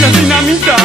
dinamita.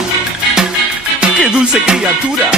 Qué dulce criatura.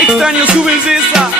Extraño su belleza.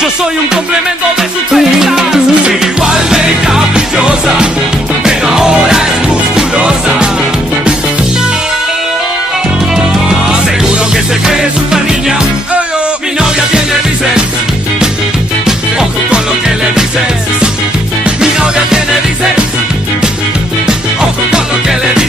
Yo soy un complemento de sus bellezas. Sigue igual de caprichosa, pero ahora es musculosa. Seguro que se cree super niña. Oh. Mi novia tiene bisel.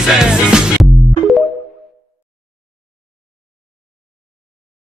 Jesus.